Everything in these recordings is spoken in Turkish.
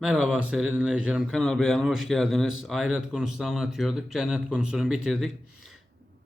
Merhaba sevgili dinleyicilerim. Kanal Beyan'a hoş geldiniz. Ahiret konusunu anlatıyorduk. Cennet konusunu bitirdik.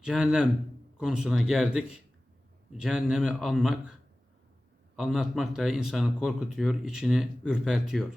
Cehennem konusuna geldik. Cehennemi anmak, anlatmak da insanı korkutuyor, içini ürpertiyor.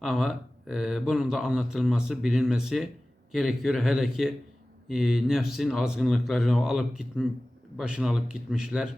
Ama e, bunun da anlatılması, bilinmesi gerekiyor. Hele ki e, nefsin azgınlıklarını alıp gitm başına alıp gitmişler.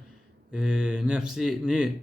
E, nefsini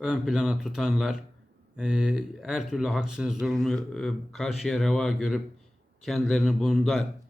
ön plana tutanlar, e, her türlü haksız zulmü e, karşıya reva görüp kendilerini bunda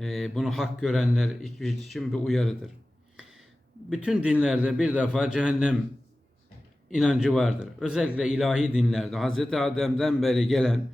e, bunu hak görenler için bir uyarıdır. Bütün dinlerde bir defa cehennem inancı vardır. Özellikle ilahi dinlerde, Hz. Adem'den beri gelen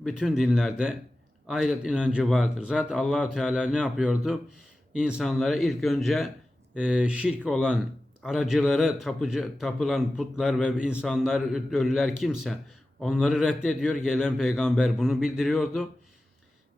bütün dinlerde ahiret inancı vardır. Zaten allah Teala ne yapıyordu? İnsanlara ilk önce e, şirk olan aracılara tapıcı, tapılan putlar ve insanlar, ölüler kimse onları reddediyor. Gelen peygamber bunu bildiriyordu.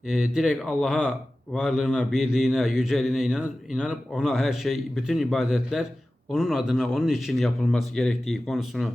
E, direkt Allah'a varlığına, birliğine, yüceliğine inanıp, inanıp ona her şey, bütün ibadetler onun adına, onun için yapılması gerektiği konusunu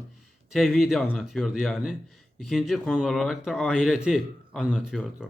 tevhidi anlatıyordu yani. İkinci konu olarak da ahireti anlatıyordu.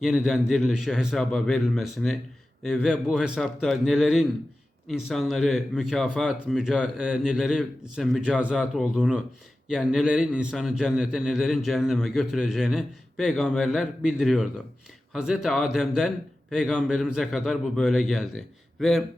Yeniden dirilişe, hesaba verilmesini e, ve bu hesapta nelerin insanları mükafat, müca, e, neleri ise mücazat olduğunu, yani nelerin insanı cennete, nelerin cehenneme götüreceğini peygamberler bildiriyordu. Hz. Adem'den peygamberimize kadar bu böyle geldi. Ve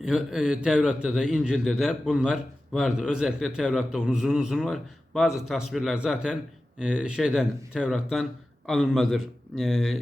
e, Tevrat'ta da İncil'de de bunlar vardı. Özellikle Tevrat'ta uzun uzun var. Bazı tasvirler zaten e, şeyden Tevrat'tan alınmadır. E,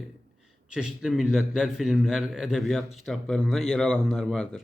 çeşitli milletler, filmler, edebiyat kitaplarında yer alanlar vardır.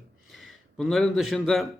Bunların dışında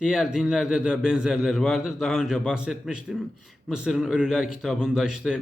diğer dinlerde de benzerleri vardır. Daha önce bahsetmiştim. Mısır'ın Ölüler kitabında işte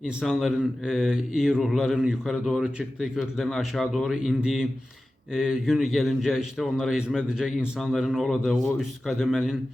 insanların e, iyi ruhların yukarı doğru çıktığı, kötülerin aşağı doğru indiği, e, günü gelince işte onlara hizmet edecek insanların oladığı o üst kademenin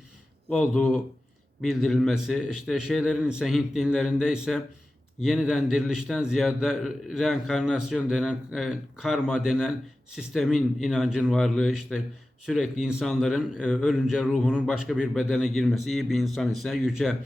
olduğu bildirilmesi. İşte şeylerin ise Hint dinlerinde ise yeniden dirilişten ziyade reenkarnasyon denen, e, karma denen sistemin inancın varlığı işte sürekli insanların e, ölünce ruhunun başka bir bedene girmesi, iyi bir insan ise yüce,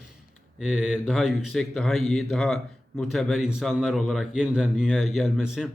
e, daha yüksek, daha iyi, daha muteber insanlar olarak yeniden dünyaya gelmesi,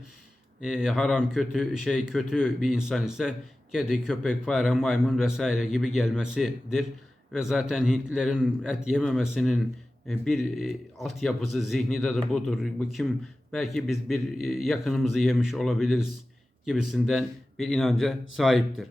e, haram kötü şey kötü bir insan ise kedi, köpek, fare, maymun vesaire gibi gelmesidir. Ve zaten Hintlilerin et yememesinin bir e, altyapısı zihni de, de budur. Bu kim belki biz bir e, yakınımızı yemiş olabiliriz gibisinden bir inanca sahiptir.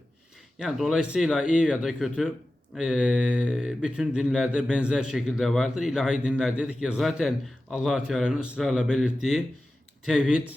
Yani dolayısıyla iyi ya da kötü bütün dinlerde benzer şekilde vardır. İlahi dinler dedik ya zaten allah Teala'nın ısrarla belirttiği tevhid,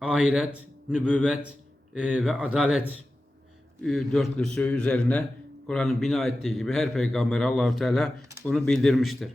ahiret, nübüvvet ve adalet dörtlüsü üzerine Kur'an'ın bina ettiği gibi her peygamber Allahu Teala bunu bildirmiştir.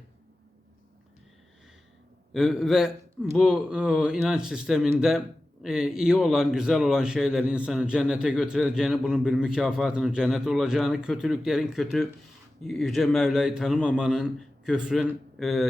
E, ve bu e, inanç sisteminde e, iyi olan, güzel olan şeylerin insanı cennete götüreceğini, bunun bir mükafatının cennet olacağını, kötülüklerin kötü Yüce Mevla'yı tanımamanın, küfrün,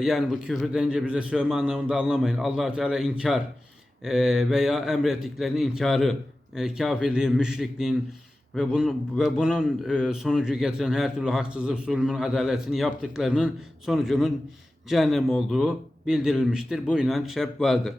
yani bu küfür denince bize söyleme anlamında anlamayın. allah Teala inkar veya emrettiklerinin inkarı, kafirliğin, müşrikliğin, ve, bunu, ve bunun e, sonucu getiren her türlü haksızlık, zulmün, adaletini yaptıklarının sonucunun cehennem olduğu bildirilmiştir. Bu inanç hep vardır.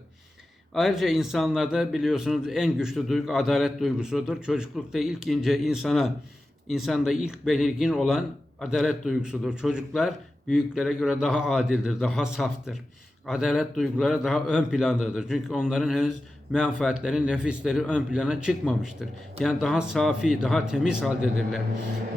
Ayrıca insanlarda biliyorsunuz en güçlü duygu adalet duygusudur. Çocuklukta ilk ince insana, insanda ilk belirgin olan adalet duygusudur. Çocuklar büyüklere göre daha adildir, daha saftır. Adalet duyguları daha ön plandadır. Çünkü onların henüz menfaatleri, nefisleri ön plana çıkmamıştır. Yani daha safi, daha temiz haldedirler.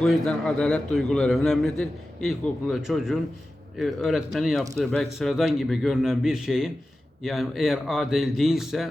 Bu yüzden adalet duyguları önemlidir. İlkokulda çocuğun e, öğretmenin yaptığı belki sıradan gibi görünen bir şeyi yani eğer adil değilse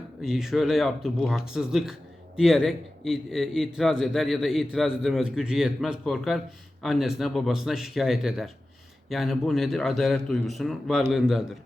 şöyle yaptı bu haksızlık diyerek e, itiraz eder ya da itiraz edemez, gücü yetmez, korkar annesine babasına şikayet eder. Yani bu nedir? Adalet duygusunun varlığındadır.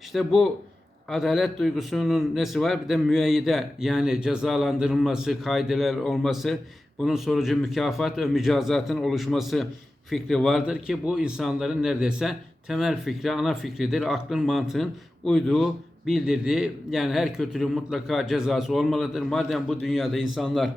İşte bu adalet duygusunun nesi var? Bir de müeyyide yani cezalandırılması, kaydeler olması, bunun sonucu mükafat ve mücazatın oluşması fikri vardır ki bu insanların neredeyse temel fikri, ana fikridir. Aklın, mantığın uyduğu, bildirdiği yani her kötülüğün mutlaka cezası olmalıdır. Madem bu dünyada insanlar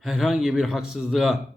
herhangi bir haksızlığa,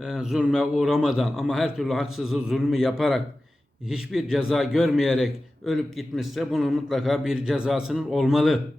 e, zulme uğramadan ama her türlü haksızlığı, zulmü yaparak hiçbir ceza görmeyerek ölüp gitmişse bunun mutlaka bir cezasının olmalı.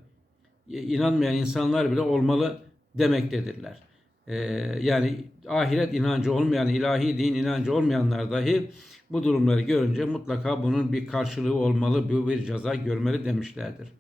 İnanmayan insanlar bile olmalı demektedirler. Ee, yani ahiret inancı olmayan, ilahi din inancı olmayanlar dahi bu durumları görünce mutlaka bunun bir karşılığı olmalı, bir ceza görmeli demişlerdir.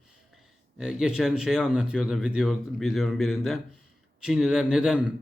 Ee, geçen şeyi anlatıyordu video videonun birinde. Çinliler neden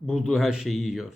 bulduğu her şeyi yiyor?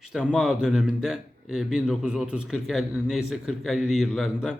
İşte Mao döneminde e, 1930 40 50 neyse 40 50 yıllarında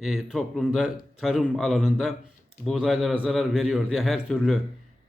e, toplumda tarım alanında buğdaylara zarar veriyor diye her türlü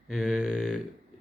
e,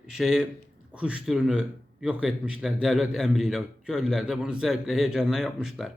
şeye kuş türünü yok etmişler devlet emriyle. Köylüler bunu zevkle heyecanla yapmışlar.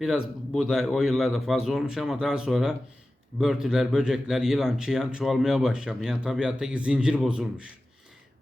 Biraz buğday o yıllarda fazla olmuş ama daha sonra börtüler, böcekler, yılan, çıyan çoğalmaya başlamış. Yani tabiattaki zincir bozulmuş.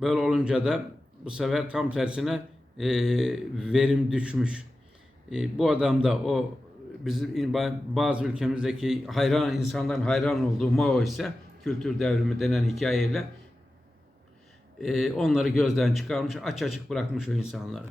Böyle olunca da bu sefer tam tersine e, verim düşmüş. E, bu adam da o bizim bazı ülkemizdeki hayran insanların hayran olduğu Mao ise kültür devrimi denen hikayeyle e, onları gözden çıkarmış, aç açık bırakmış o insanları.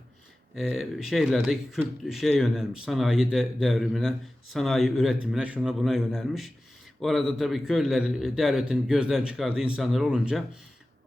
E, şehirlerdeki kült şey yönelmiş, sanayi de, devrimine, sanayi üretimine, şuna buna yönelmiş. Orada tabii köylüler devletin gözden çıkardığı insanlar olunca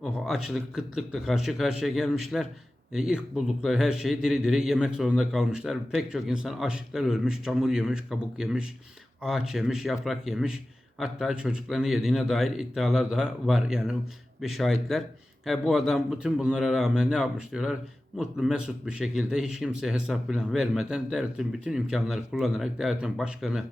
o açlık, kıtlıkla karşı karşıya gelmişler. E, ilk buldukları her şeyi diri diri yemek zorunda kalmışlar. Pek çok insan açlıktan ölmüş, çamur yemiş, kabuk yemiş, ağaç yemiş, yaprak yemiş. Hatta çocuklarını yediğine dair iddialar da var. Yani bir şahitler. He, bu adam bütün bunlara rağmen ne yapmış diyorlar? Mutlu mesut bir şekilde hiç kimseye hesap falan vermeden devletin bütün imkanları kullanarak devletin başkanı,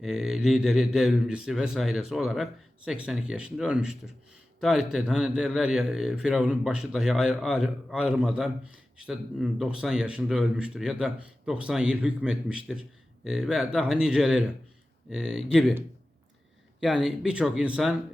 e, lideri, devrimcisi vesairesi olarak 82 yaşında ölmüştür. Tarihte de hani derler ya e, Firavun'un başı dahi ağır, işte 90 yaşında ölmüştür ya da 90 yıl hükmetmiştir e, veya daha niceleri e, gibi. Yani birçok insan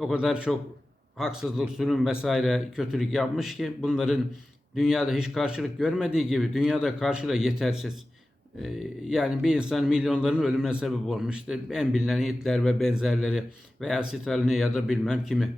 o kadar çok haksızlık, zulüm vesaire kötülük yapmış ki bunların dünyada hiç karşılık görmediği gibi dünyada karşılığı yetersiz. Ee, yani bir insan milyonların ölümüne sebep olmuştu. En bilinen Hitler ve benzerleri veya Stalin'i ya da bilmem kimi.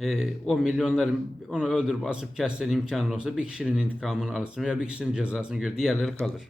Ee, o milyonların onu öldürüp asıp kessen imkanı olsa bir kişinin intikamını alırsın veya bir kişinin cezasını gör. Diğerleri kalır.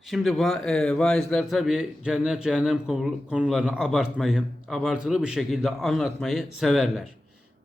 Şimdi va e, vaizler tabi cennet cehennem konularını abartmayı, abartılı bir şekilde anlatmayı severler.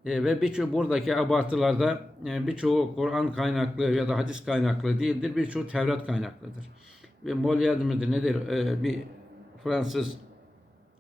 E, ve birçok buradaki abartılarda e, birçoğu Kur'an kaynaklı ya da hadis kaynaklı değildir. Birçoğu Tevrat kaynaklıdır. Ve Molière midir nedir? E, bir Fransız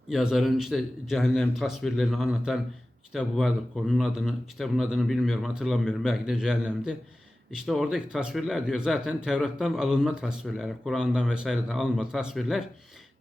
yazarın işte cehennem tasvirlerini anlatan kitabı vardır. Konunun adını, kitabın adını bilmiyorum, hatırlamıyorum. Belki de cehennemdi. İşte oradaki tasvirler diyor zaten Tevrat'tan alınma tasvirler, Kur'an'dan vesaireden alınma tasvirler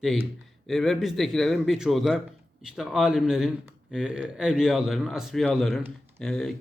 değil. E, ve bizdekilerin birçoğu da işte alimlerin, e, evliyaların, asfiyaların e,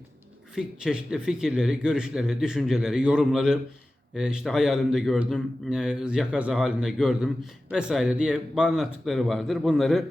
çeşitli fikirleri, görüşleri, düşünceleri, yorumları e, işte hayalimde gördüm, e, yakaza halinde gördüm vesaire diye anlattıkları vardır. Bunları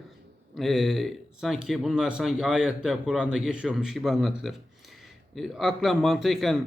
e, sanki bunlar sanki ayette, Kur'an'da geçiyormuş gibi anlatılır. E, akla mantıken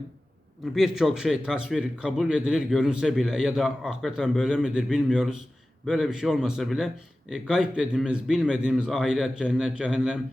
birçok şey tasvir kabul edilir görünse bile ya da hakikaten böyle midir bilmiyoruz. Böyle bir şey olmasa bile e, gayb dediğimiz, bilmediğimiz ahiret, cennet, cehennem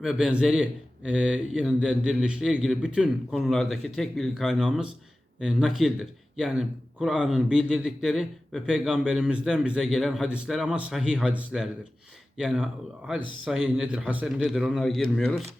ve benzeri e, yeniden dirilişle ilgili bütün konulardaki tek bilgi kaynağımız e, nakildir. Yani Kur'an'ın bildirdikleri ve peygamberimizden bize gelen hadisler ama sahih hadislerdir. Yani hadis sahih nedir, hasen nedir onlara girmiyoruz.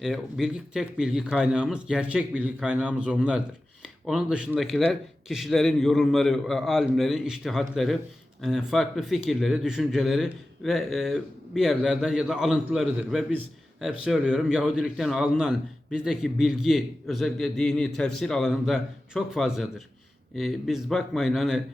E, bilgi tek bilgi kaynağımız, gerçek bilgi kaynağımız onlardır. Onun dışındakiler kişilerin yorumları, e, alimlerin iştihatları, e, farklı fikirleri, düşünceleri ve e, bir yerlerden ya da alıntılarıdır. Ve biz hep söylüyorum Yahudilikten alınan bizdeki bilgi özellikle dini tefsir alanında çok fazladır. Biz bakmayın hani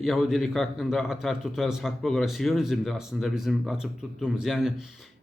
Yahudilik hakkında atar tutarız haklı olarak Siyonizm'dir aslında bizim atıp tuttuğumuz. Yani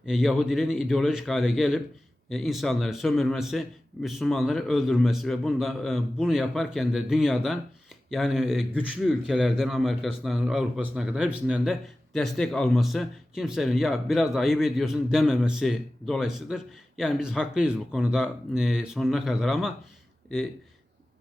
Yahudiliğin ideolojik hale gelip e, insanları sömürmesi, Müslümanları öldürmesi ve bunda e, bunu yaparken de dünyadan yani e, güçlü ülkelerden Amerika'sından Avrupa'sına kadar hepsinden de destek alması, kimsenin ya biraz da ayıp ediyorsun dememesi dolayısıdır. Yani biz haklıyız bu konuda sonuna kadar ama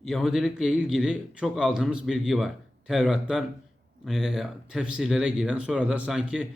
Yahudilikle ilgili çok aldığımız bilgi var. Tevrat'tan tefsirlere giren sonra da sanki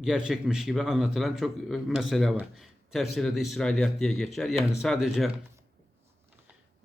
gerçekmiş gibi anlatılan çok mesele var tefsirde de İsrailiyat diye geçer. Yani sadece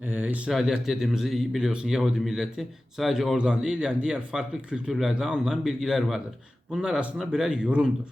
e, İsrailiyet dediğimizi iyi biliyorsun Yahudi milleti. Sadece oradan değil yani diğer farklı kültürlerde alınan bilgiler vardır. Bunlar aslında birer yorumdur.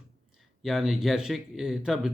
Yani gerçek e, tabi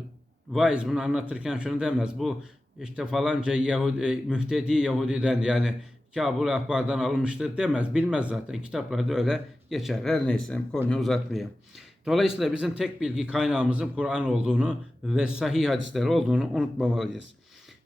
vaiz bunu anlatırken şunu demez. Bu işte falanca Yahudi, e, mühtedi Yahudi'den yani Kabul Ahbar'dan alınmıştır demez. Bilmez zaten. Kitaplarda öyle geçer. Her neyse konuyu uzatmayayım. Dolayısıyla bizim tek bilgi kaynağımızın Kur'an olduğunu ve sahih hadisler olduğunu unutmamalıyız.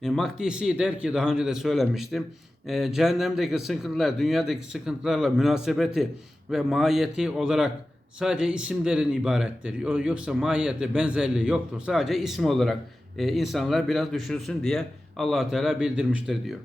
E, Makdisi der ki daha önce de söylemiştim. E, cehennemdeki sıkıntılar dünyadaki sıkıntılarla münasebeti ve mahiyeti olarak sadece isimlerin ibarettir. Yoksa mahiyette benzerliği yoktur. Sadece isim olarak e, insanlar biraz düşünsün diye allah Teala bildirmiştir diyor.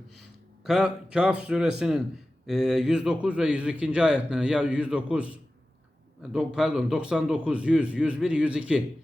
Ka Kaf suresinin e, 109 ve 102. ayetlerine ya 109 do, pardon 99 100 101 102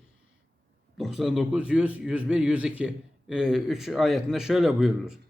99 100 101 102 e, 3 ayetinde şöyle buyurulur.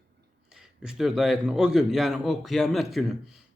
3-4 ayetinde o gün yani o kıyamet günü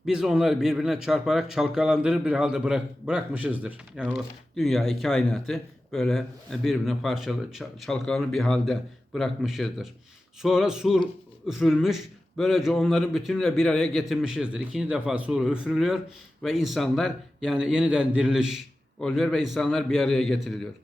biz onları birbirine çarparak çalkalandırır bir halde bırak, bırakmışızdır. Yani o dünyayı, kainatı böyle birbirine parçalı, çalkalanır bir halde bırakmışızdır. Sonra sur üfürülmüş, böylece onları bütünüyle bir araya getirmişizdir. İkinci defa sur üfürülüyor ve insanlar yani yeniden diriliş oluyor ve insanlar bir araya getiriliyor.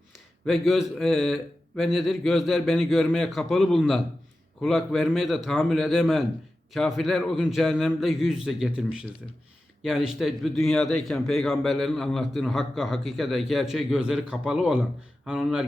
Ve göz e, ve nedir? Gözler beni görmeye kapalı bulunan, kulak vermeye de tahammül edemeyen kafirler o gün cehennemde yüz yüze getirmişizdir. Yani işte bu dünyadayken peygamberlerin anlattığını hakka, hakikate, gerçeğe gözleri kapalı olan, hani onlar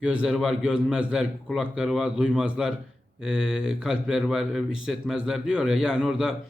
gözleri var görmezler, kulakları var duymazlar, e, kalpleri var e, hissetmezler diyor ya. Yani orada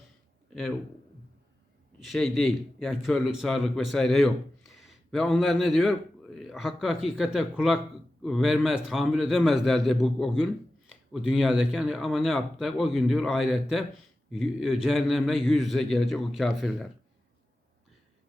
e, şey değil, yani körlük, sağırlık vesaire yok. Ve onlar ne diyor? Hakka, hakikate kulak vermez, tahammül edemezler de bu o gün o dünyadayken ama ne yaptı? O gün diyor ahirette e, cehennemle yüz yüze gelecek o kafirler.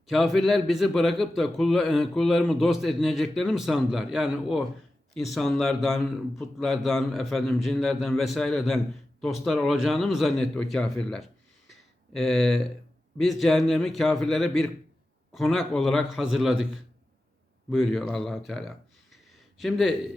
Kafirler bizi bırakıp da e, kullarımı dost edineceklerini mi sandılar? Yani o insanlardan, putlardan, efendim cinlerden vesaireden dostlar olacağını mı zannetti o kafirler? Ee, biz cehennemi kafirlere bir konak olarak hazırladık buyuruyor allah Teala. Şimdi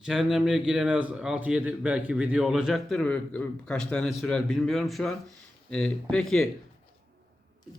cehennemle ilgili en az 6-7 belki video olacaktır. Kaç tane sürer bilmiyorum şu an. Ee, peki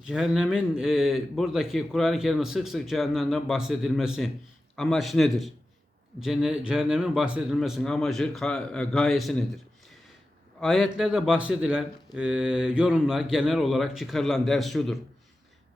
cehennemin e, buradaki Kur'an-ı Kerim'de sık sık cehennemden bahsedilmesi amaç nedir? Cehennemin bahsedilmesinin amacı, gayesi nedir? Ayetlerde bahsedilen e, yorumlar genel olarak çıkarılan ders şudur.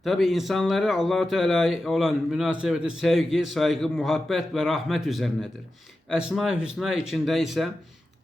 Tabi insanları Allahu Teala olan münasebeti sevgi, saygı, muhabbet ve rahmet üzerinedir. Esma-i Hüsna içinde ise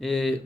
e,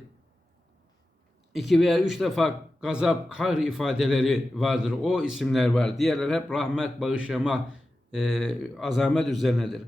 iki veya üç defa gazap, kahr ifadeleri vardır. O isimler var. Diğerler hep rahmet, bağışlama, e, azamet üzerinedir.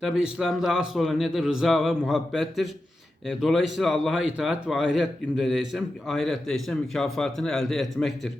Tabi İslam'da asıl olan nedir? Rıza ve muhabbettir. E, dolayısıyla Allah'a itaat ve ahiret günde ise, ahirette ise mükafatını elde etmektir.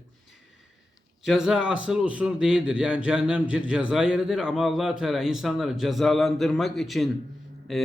Ceza asıl usul değildir. Yani cehennem ceza yeridir ama allah Teala insanları cezalandırmak için e,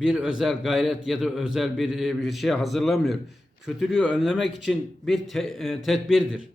bir özel gayret ya da özel bir, e, bir şey hazırlamıyor. Kötülüğü önlemek için bir te, e, tedbirdir.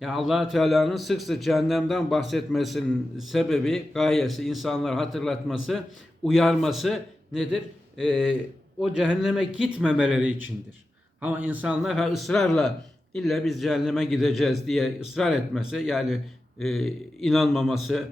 Yani allah Teala'nın sık sık cehennemden bahsetmesinin sebebi, gayesi, insanları hatırlatması, uyarması nedir? E, o cehenneme gitmemeleri içindir. Ama insanlar ha, ısrarla illa biz cehenneme gideceğiz diye ısrar etmesi yani e, inanmaması,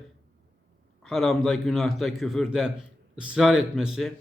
haramda, günahta, küfürde ısrar etmesi,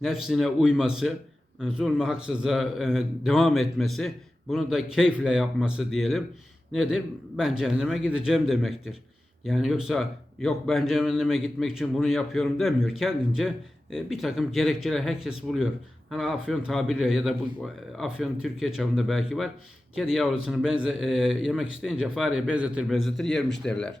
nefsine uyması, e, zulmü haksıza e, devam etmesi, bunu da keyifle yapması diyelim. Nedir? Ben cehenneme gideceğim demektir. Yani yoksa yok ben cehenneme gitmek için bunu yapıyorum demiyor. Kendince e, bir takım gerekçeler herkes buluyor. Hani afyon tabiriyle ya da bu afyon Türkiye çapında belki var. Kedi yavrusunu benze, e, yemek isteyince fareye benzetir benzetir yermiş derler.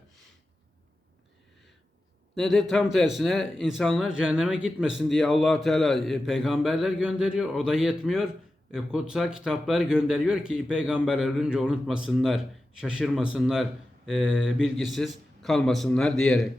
Nedir? Tam tersine insanlar cehenneme gitmesin diye allah Teala e, peygamberler gönderiyor. O da yetmiyor. E, kutsal kitaplar gönderiyor ki peygamberler ölünce unutmasınlar, şaşırmasınlar, e, bilgisiz kalmasınlar diyerek.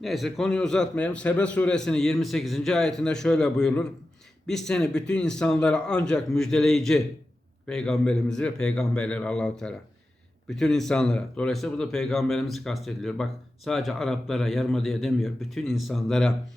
Neyse konuyu uzatmayalım. Sebe suresinin 28. ayetinde şöyle buyurulur. Biz seni bütün insanlara ancak müjdeleyici peygamberimizi ve peygamberleri Allahu Teala. Bütün insanlara. Dolayısıyla bu da peygamberimiz kastediliyor. Bak sadece Araplara yarma diye demiyor. Bütün insanlara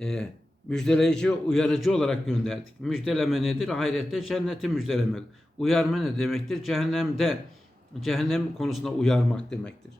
e, müjdeleyici, uyarıcı olarak gönderdik. Müjdeleme nedir? Ahirette cenneti müjdelemek. Uyarma ne demektir? Cehennemde, cehennem konusunda uyarmak demektir.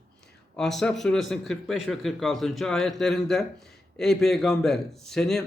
Ahzab suresinin 45 ve 46. ayetlerinde Ey peygamber seni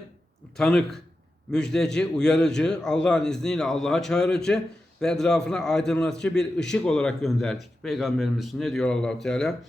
tanık, müjdeci, uyarıcı, Allah'ın izniyle Allah'a çağırıcı ve etrafına aydınlatıcı bir ışık olarak gönderdik. Peygamberimiz ne diyor Allahu Teala?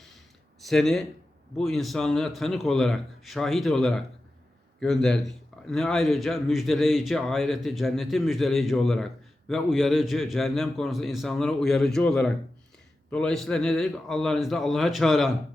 Seni bu insanlığa tanık olarak, şahit olarak gönderdik. Ne ayrıca müjdeleyici, ahireti, cenneti müjdeleyici olarak ve uyarıcı, cehennem konusunda insanlara uyarıcı olarak. Dolayısıyla ne dedik? Allah'ın izniyle Allah'a çağıran,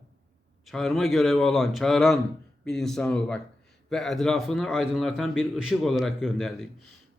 çağırma görevi olan, çağıran bir insan olarak ve etrafını aydınlatan bir ışık olarak gönderdik.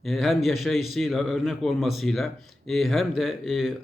E, Hem yaşayışıyla, örnek olmasıyla e, hem de e,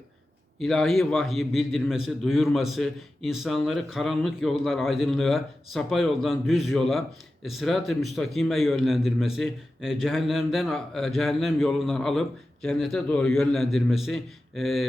ilahi vahyi bildirmesi, duyurması, insanları karanlık yoldan aydınlığa, sapa yoldan düz yola, sırat-ı müstakime yönlendirmesi, cehennemden cehennem yolundan alıp cennete doğru yönlendirmesi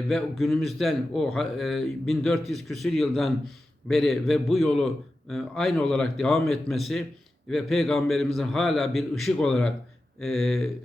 ve günümüzden o ha- e, 1400 küsür yıldan beri ve bu yolu aynı olarak devam etmesi ve peygamberimizin hala bir ışık olarak e,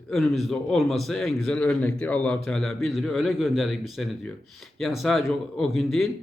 önümüzde olması en güzel örnektir. Allahu Teala bildiriyor. Öyle gönderdik biz seni diyor. Yani sadece o, o gün değil,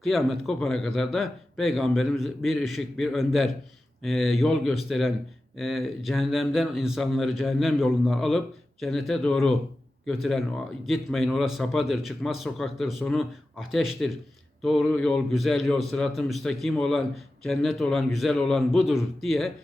kıyamet kopana kadar da peygamberimiz bir ışık, bir önder, e, yol gösteren, e, cehennemden insanları cehennem yolundan alıp cennete doğru götüren, gitmeyin orası sapadır, çıkmaz sokaktır, sonu ateştir. Doğru yol, güzel yol, sıratı müstakim olan, cennet olan, güzel olan budur diye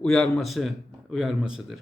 uyarması uyarmasıdır.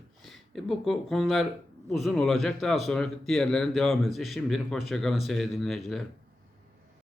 E, bu ko- konular uzun olacak. Daha sonra diğerlerini devam edeceğiz. Şimdilik hoşçakalın sevgili dinleyiciler.